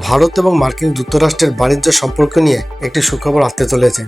ভারত এবং মার্কিন যুক্তরাষ্ট্রের বাণিজ্য সম্পর্ক নিয়ে একটি সুখবর আসতে চলেছে।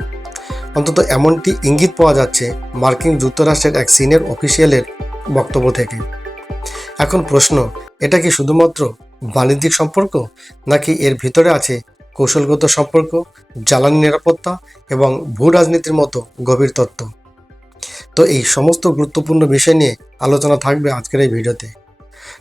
অন্তত এমনটি ইঙ্গিত পাওয়া যাচ্ছে মার্কিন যুক্তরাষ্ট্রের এক সিনিয়র অফিসিয়ালের বক্তব্য থেকে। এখন প্রশ্ন, এটা কি শুধুমাত্র বাণিজ্যিক সম্পর্ক, নাকি এর ভিতরে আছে কৌশলগত সম্পর্ক, জ্বালানি নিরাপত্তা এবং ভূ রাজনীতির মতো গভীর তত্ত্ব? তো এই সমস্ত গুরুত্বপূর্ণ বিষয় নিয়ে আলোচনা থাকবে আজকের এই ভিডিওতে।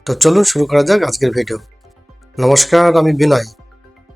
তো চলুন শুরু করা যাক আজকের ভিডিও। নমস্কার, আমি বিনয়।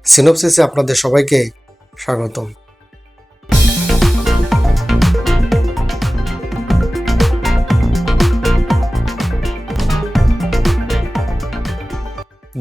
সিনোপসিসে আপনাদের সবাইকে স্বাগতম।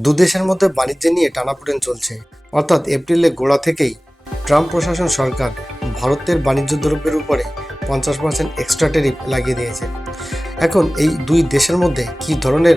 দু দেশের মধ্যে বাণিজ্য নিয়ে টানাপোড়েন চলছে। অর্থাৎ এপ্রিলে গোড়া থেকেই ট্রাম্প প্রশাসন সরকার ভারতের বাণিজ্য দ্রব্যের উপরে পঞ্চাশ পার্সেন্ট এক্সট্রা টেরিফ লাগিয়ে দিয়েছে। এখন এই দুই দেশের মধ্যে কি ধরনের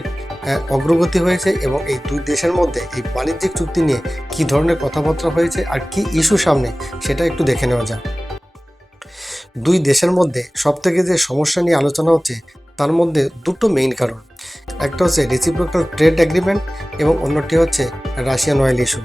অগ্রগতি হয়েছে এবং এই দুই দেশের মধ্যে এই বাণিজ্যিক চুক্তি নিয়ে কি ধরনের কথাবার্তা হয়েছে আর কি ইস্যু সামনে, সেটা একটু দেখে নেওয়া যাক। দুই দেশের মধ্যে সবথেকে যে সমস্যা নিয়ে আলোচনা হচ্ছে, তার মধ্যে দুটো মেইন কারণ। একটা হচ্ছে রেসিপ্রোকাল ট্রেড এগ্রিমেন্ট এবং অন্যটি হচ্ছে রাশিয়ান অয়েল ইস্যু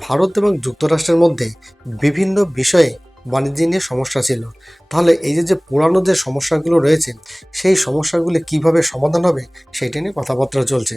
ভারত এবং যুক্তরাষ্ট্রের মধ্যে বিভিন্ন বিষয়ে বাণিজ্য নিয়ে সমস্যা ছিল। তাহলে এই যে যে পুরানো যে সমস্যাগুলো রয়েছে, সেই সমস্যাগুলি কীভাবে সমাধান হবে সেটি নিয়ে কথাবার্তা চলছে।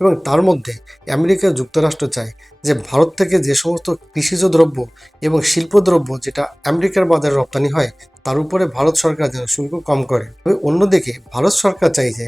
এবং তার মধ্যে আমেরিকা যুক্তরাষ্ট্র চায় যে ভারত থেকে যে সমস্ত কৃষিজ দ্রব্য এবং শিল্পদ্রব্য যেটা আমেরিকার বাজারে রপ্তানি হয়, তার উপরে ভারত সরকার যেন শুল্ক কম করে। তবে অন্যদিকে ভারত সরকার চাইছে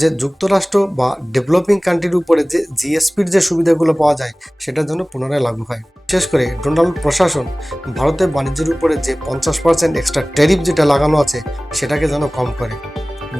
যে যুক্তরাষ্ট্র বা ডেভেলপিং কান্ট্রির উপরে যে জিএসপির যে সুবিধাগুলো পাওয়া যায়, সেটা যেন পুনরায় লাগু হয়। বিশেষ করে ডোনাল্ড প্রশাসন ভারতের বাণিজ্যের উপরে যে পঞ্চাশ পার্সেন্ট এক্সট্রা ট্যারিফ যেটা লাগানো আছে, সেটাকে যেন কম করে।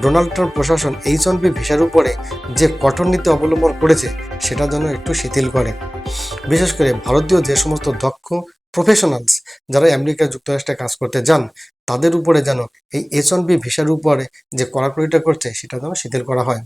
ডোনাল্ড ট্রাম্প প্রশাসন এইচ ওয়ান ভিসার উপরে যে কঠোর নীতি অবলম্বন করেছে, সেটা যেন একটু শিথিল করে। বিশেষ করে ভারতীয় যে সমস্ত দক্ষ প্রফেশনালস যারা আমেরিকা যুক্তরাষ্ট্রে কাজ করতে যান, তাদের উপরে যেন এই এইচ ওয়ান বি ভিসার উপরে যে কড়াকড়িটা করছে, সেটা যেন শিথিল করা হয়।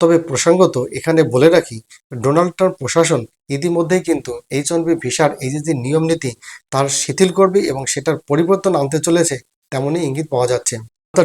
তবে প্রসঙ্গত এখানে বলে রাখি, ডোনাল্ড ট্রাম্প প্রশাসন ইতিমধ্যেই কিন্তু এইচ ওয়ান বি ভিসার এই যে নিয়ম নীতি, তার শিথিল করবে এবং সেটার পরিবর্তন আনতে চলেছে, তেমনই ইঙ্গিত পাওয়া যাচ্ছে।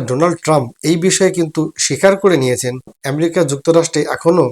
ডোনাল্ড ট্রাম্প এই বিষয়ে কিন্তু স্বীকার করে নিয়েছেন। আমেরিকা যুক্তরাষ্ট্রে এখনও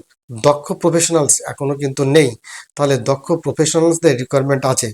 দক্ষ প্রফেশনালস এখনও কিন্তু নেই। তাহলে দক্ষ প্রফেশনালসদের রিকোয়ারমেন্ট আছে।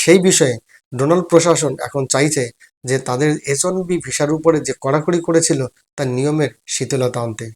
সেই বিষয়ে ডোনাল্ড প্রশাসন এখন চাইছে যে তাদের এইচ ওয়ান বি ভিসার উপরে যে কড়াকড়ি করেছিল তার নিয়মের শিথিলতা আনতে।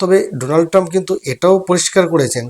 তবে ডোনাল্ড ট্রাম্প কিন্তু এটাও পরিষ্কার করেছেন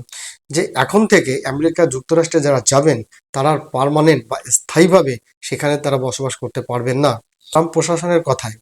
যে এখন থেকে আমেরিকা যুক্তরাষ্ট্রে যারা যাবেন, তারা পারমানেন্ট বা স্থায়ীভাবে সেখানে তারা বসবাস করতে পারবেন না। ট্রাম্প প্রশাসনের কথায়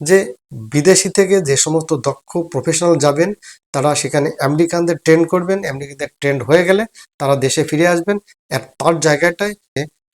যে বিদেশি থেকে যে সমস্ত দক্ষ প্রফেশনাল যাবেন, তারা সেখানে আমেরিকানদের ট্রেন্ড করবেন, আমেরিকানদের ট্রেন্ড হয়ে গেলে তারা দেশে ফিরে আসবেন। আর তার জায়গাটায়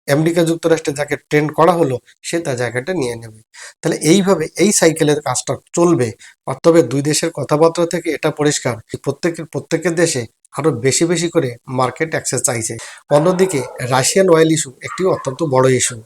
আমেরিকা যুক্তরাষ্ট্রে যাকে ট্রেন্ড করা হলো, সে তার জায়গাটা নিয়ে নেবে। তাহলে এইভাবে এই সাইকেলের কাজটা চলবে। আর তবে দুই দেশের কথাবার্তা থেকে এটা পরিষ্কার প্রত্যেকের প্রত্যেকের দেশে আরও বেশি বেশি করে মার্কেট অ্যাক্সেস চাইছে। অন্যদিকে রাশিয়ান অয়েল ইস্যু একটি অত্যন্ত বড় ইস্যু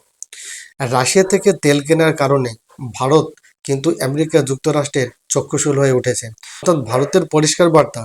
রাশিয়া থেকে তেল কেনার কারণে ভারত কিন্তু আমেরিকা যুক্তরাষ্ট্রের চক্ষুশূল হয়ে উঠেছে। অর্থাৎ ভারতের পরিষ্কার বার্তা,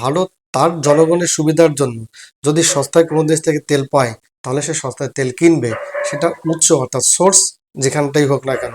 ভারত তার জনগণের সুবিধার জন্য যদি সস্তায় কোনো দেশ থেকে তেল পায়, তাহলে সে সস্তায় তেল কিনবে। সেটা উৎস অর্থাৎ সোর্স যেখানটাই হোক না কেন,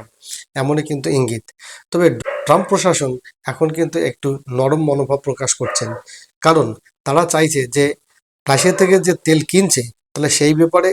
এমনই কিন্তু ইঙ্গিত। তবে ট্রাম্প প্রশাসন এখন কিন্তু একটু নরম মনোভাব প্রকাশ করছেন। কারণ তারা চাইছে যে রাশিয়া থেকে যে তেল কিনছে, তাহলে সেই ব্যাপারে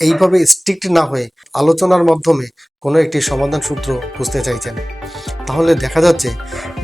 এইভাবে স্ট্রিক্ট না হয়ে আলোচনার মাধ্যমে কোনো একটি সমাধান সূত্র খুঁজতে চাইছেন। তাহলে দেখা যাচ্ছে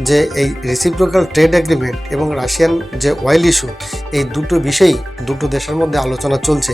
যে এই রেসিপ্রোকাল ট্রেড এগ্রিমেন্ট এবং রাশিয়ান যে অয়েল ইস্যু এই দুটো বিষয়েই দুটো দেশের মধ্যে আলোচনা চলছে।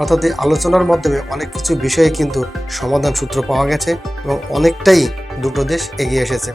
অর্থাৎ এই আলোচনার মাধ্যমে অনেক কিছু বিষয়ে কিন্তু সমাধান সূত্র পাওয়া গেছে এবং অনেকটাই দুটো দেশ এগিয়ে এসেছে।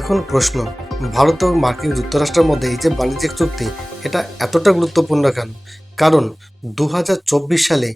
এখন প্রশ্ন, ভারত ও মার্কিন যুক্তরাষ্ট্রের মধ্যে এই যে বাণিজ্যিক চুক্তি, এটা এতটা গুরুত্বপূর্ণ কেন? কারণ দু হাজার চব্বিশ সালে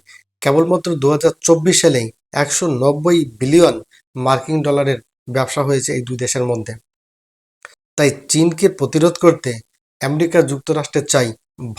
কেবলমাত্র দু হাজার চব্বিশ সালেই একশো নব্বই বিলিয়ন মার্কিন ডলারের ব্যবসা হয়েছে এই দুই দেশের মধ্যে। তাই চীনকে প্রতিরোধ করতে আমেরিকা যুক্তরাষ্ট্রের চাই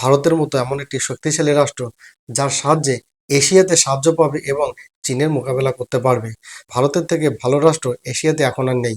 ভারতের মতো এমন একটি শক্তিশালী রাষ্ট্র যার সাহায্যে এশিয়াতে সাহায্য পাবে এবং চীনের মোকাবেলা করতে পারবে। ভারতের থেকে ভালো রাষ্ট্র এশিয়াতে এখন আর নেই।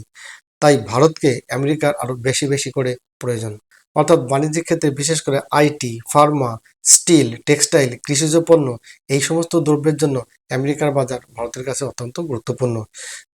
তাই ভারতকে আমেরিকার আরও বেশি বেশি করে প্রয়োজন। অর্থাৎ বাণিজ্যিক ক্ষেত্রে, বিশেষ করে আইটি, ফার্মা, স্টিল, টেক্সটাইল, কৃষিজ পণ্য, এই সমস্ত দ্রব্যের জন্য আমেরিকার বাজার ভারতের কাছে অত্যন্ত গুরুত্বপূর্ণ।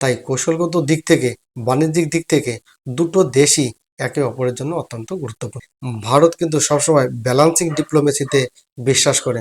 তাই কৌশলগত দিক থেকে, বাণিজ্যিক দিক থেকে দুটো দেশই একে অপরের জন্য অত্যন্ত গুরুত্বপূর্ণ। ভারত কিন্তু সবসময় ব্যালান্সিং ডিপ্লোমেসিতে বিশ্বাস করে।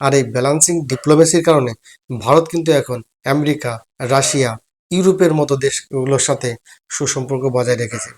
আর এই ব্যালান্সিং ডিপ্লোমেসির কারণে ভারত কিন্তু এখন আমেরিকা, রাশিয়া, ইউরোপের মতো দেশগুলোর সাথে সুসম্পর্ক বজায় রেখেছে।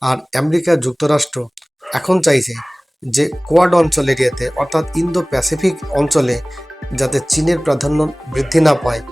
আর আমেরিকা যুক্তরাষ্ট্র এখন চাইছে যে কোয়াড অঞ্চল এরিয়াতে, অর্থাৎ ইন্দো প্যাসিফিক অঞ্চলে, যাতে চীনের প্রাধান্য বৃদ্ধি না পায়,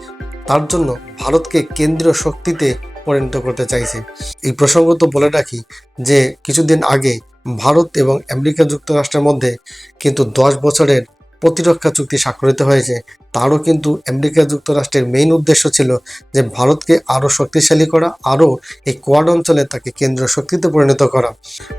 তার জন্য ভারতকে কেন্দ্রীয় শক্তিতে পরিণত করতে চাইছে। এই প্রসঙ্গ তো বলে রাখি যে কিছুদিন আগে ভারত এবং আমেরিকা যুক্তরাষ্ট্রের মধ্যে কিন্তু দশ বছরের প্রতিরক্ষা চুক্তি স্বাক্ষরিত হয়েছে। তারও কিন্তু আমেরিকা যুক্তরাষ্ট্রের মেইন উদ্দেশ্য ছিল যে ভারতকে আরও শক্তিশালী করা, আরও এই কোয়াড অঞ্চলে তাকে কেন্দ্রীয় শক্তিতে পরিণত করা।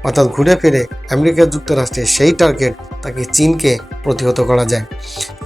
অর্থাৎ ঘুরে ফিরে আমেরিকা যুক্তরাষ্ট্রের সেই টার্গেট তাকে চীনকে প্রতিহত করা যায়।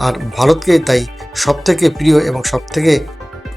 আর ভারতকে তাই সবথেকে প্রিয় এবং সবথেকে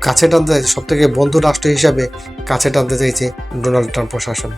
কাছে টানতে চাইছে, সবথেকে বন্ধু রাষ্ট্র হিসাবে কাছে টানতে চাইছে ডোনাল্ড ট্রাম্প প্রশাসন।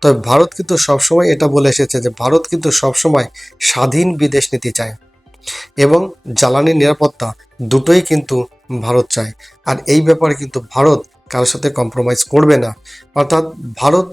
তবে ভারত কিন্তু সবসময় এটা বলে এসেছে যে ভারত কিন্তু সবসময় স্বাধীন বিদেশ নীতি চায়। এবং জ্বালানি নিরাপত্তা দুটোই কিন্তু ভারত চায়। আর এই ব্যাপারে কিন্তু ভারত কারোর সাথে কম্প্রোমাইজ করবে না। অর্থাৎ ভারত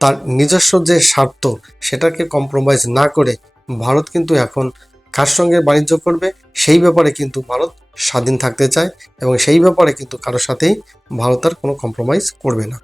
তার নিজস্ব যে স্বার্থ, সেটাকে কম্প্রোমাইজ না করে ভারত কিন্তু এখন কার সঙ্গে বাণিজ্য করবে? সেই ব্যাপারে কিন্তু ভারত স্বাধীন থাকতে চায় এবং সেই ব্যাপারে কিন্তু কারোর সাথেই ভারত আর কোনো কম্প্রোমাইজ করবে না।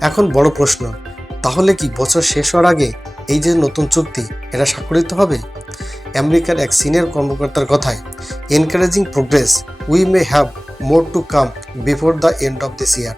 এখন বড় প্রশ্ন, তাহলে কি বছর শেষ হওয়ার আগে এই যে নতুন চুক্তি, এটা স্বাক্ষরিত হবে? আমেরিকার এক সিনিয়র কর্মকর্তার কথায় encouraging progress we may have more to come before the end of this year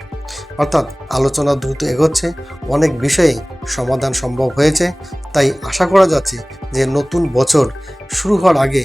অর্থাৎ, আলোচনা দ্রুত এগোচ্ছে, অনেক বিষয়েই সমাধান সম্ভব হয়েছে। তাই আশা করা যাচ্ছে যে নতুন বছর শুরু হওয়ার আগে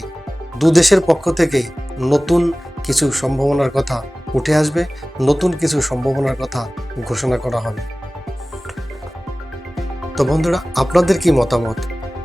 দু দেশের পক্ষ থেকে নতুন কিছু সম্ভাবনার কথা উঠে আসবে, নতুন কিছু সম্ভাবনার কথা ঘোষণা করা হবে। তো বন্ধুরা, আপনাদের কি মতামত?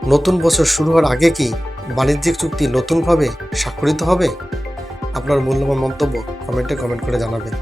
নতুন বছর শুরু হওয়ার আগে কি বাণিজ্যিক চুক্তি নতুনভাবে স্বাক্ষরিত হবে? আপনার মূল্যবান মন্তব্য কমেন্টে কমেন্ট করে জানাবেন।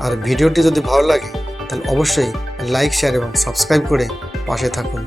আর ভিডিওটি যদি ভালো লাগে, তাহলে অবশ্যই লাইক, শেয়ার এবং সাবস্ক্রাইব করে পাশে থাকুন।